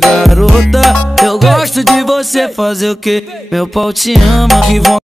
garota. Eu gosto de você fazer o que? Meu pau te ama, que vontade.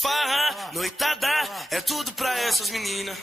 Farra, noitada, é tudo pra essas meninas.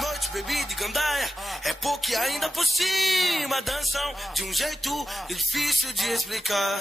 Noite, bebida e gandaia, é pouco ainda por cima. Dançam de um jeito difícil de explicar.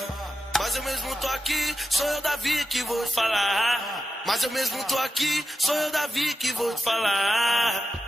Mas eu mesmo tô aqui, sou eu Davi que vou te falar. Mas eu mesmo tô aqui, sou eu Davi que vou te falar.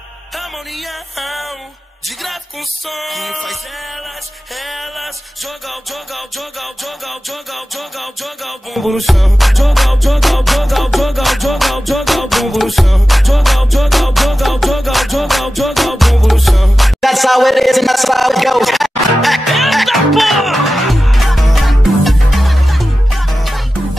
Harmonia de grave com som que faz elas, elas jogar, jogar, jogar, jogar, jogar, jogar, jogar o bumbum no chão. Jogar, jogar, jogar, jogar, jogar, jogar o bumbum no chão. Jogar, jogar, jogar, jogar, jogar, jogar o bumbum no chão. That's how it is and that's how it goes.